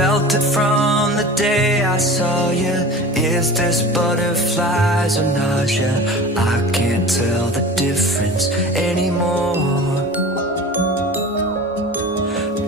felt it from the day I saw you. Is this butterflies or nausea? I can't tell the difference anymore.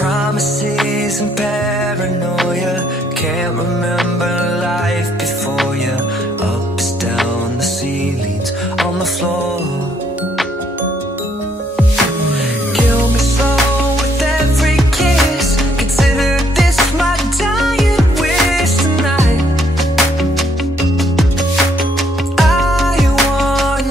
Promises and paranoia. Can't remember